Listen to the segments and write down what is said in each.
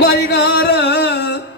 मैगार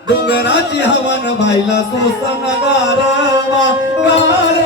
डोंगराची हवन भाईला सोसनगार गार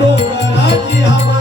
डोंगराची हवन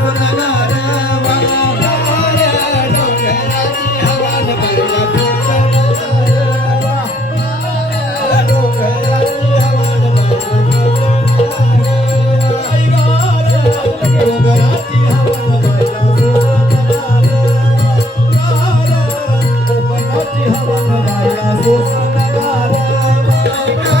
Oh, my God.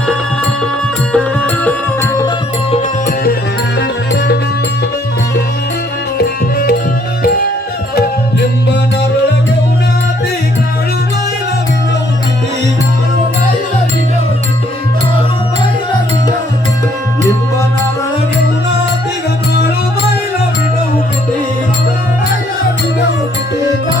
Happy.